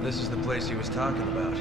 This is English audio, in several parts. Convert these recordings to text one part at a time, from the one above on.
So this is the place he was talking about.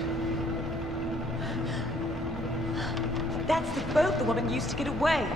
That's the boat the woman used to get away.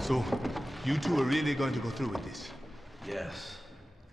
So, you two are really going to go through with this? Yes.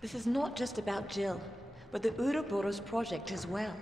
This is not just about Jill, but the Ouroboros project as well.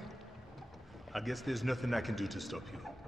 I guess there's nothing I can do to stop you.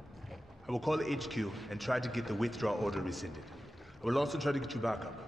I will call HQ and try to get the withdrawal order rescinded. I will also try to get you back up.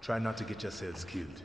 Try not to get yourselves killed.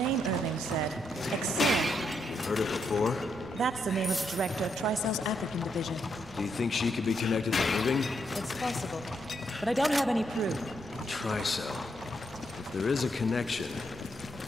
Name Irving said. Excella. You've heard it before? That's the name of the director of Tricell's African division. Do you think she could be connected to Irving? It's possible. But I don't have any proof. Tricell. If there is a connection,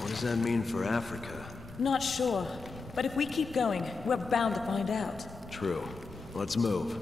what does that mean for Africa? Not sure. But if we keep going, we're bound to find out. True. Let's move.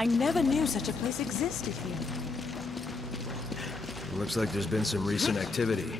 I never knew such a place existed here. Looks like there's been some recent activity.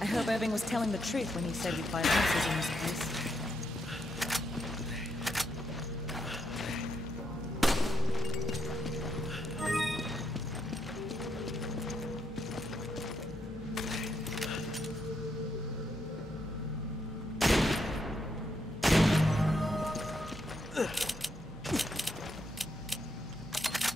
I hope Irving was telling the truth when he said we'd find answers in this place.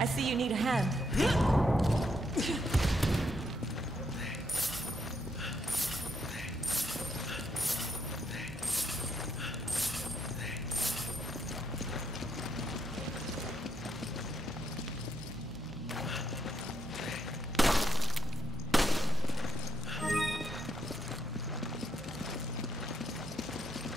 I see you need a hand.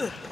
I'll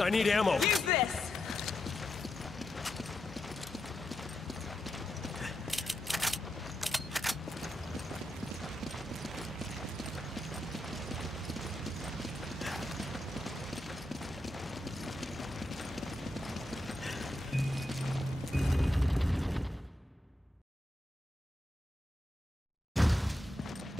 I need ammo. Use this!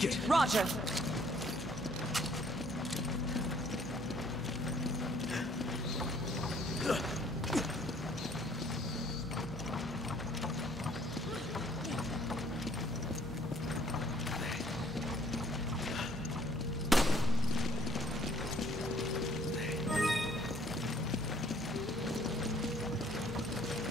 Take it. Roger.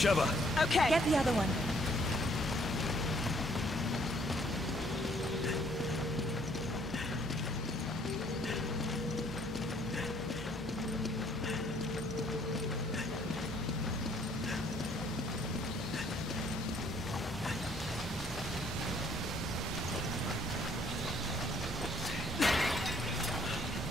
Sheva, Okay. Get the other one.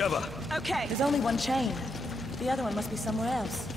Sheva! Okay. There's only one chain. The other one must be somewhere else.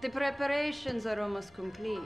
The preparations are almost complete.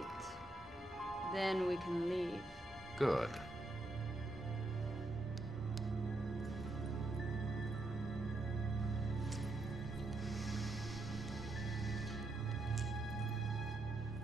Then we can leave. Good.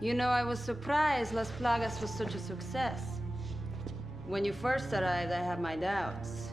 You know, I was surprised Las Plagas was such a success. When you first arrived, I had my doubts.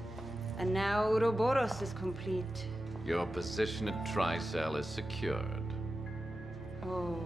And now Ouroboros is complete. Your position at Tricell is secured. Oh,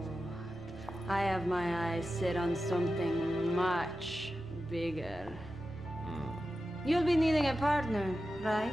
I have my eyes set on something much bigger. Hmm. You'll be needing a partner, right?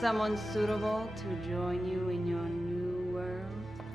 Someone suitable to join you in your new world?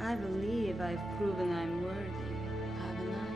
I believe I've proven I'm worthy, haven't I?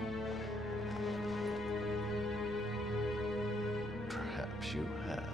Perhaps you have.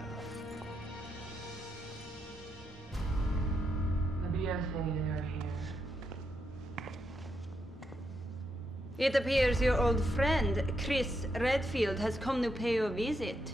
It appears your old friend, Chris Redfield, has come to pay you a visit.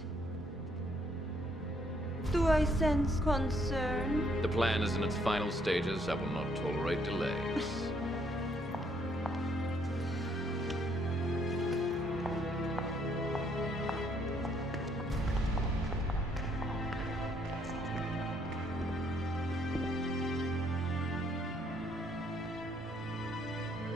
Do I sense concern? The plan is in its final stages. I will not tolerate delays.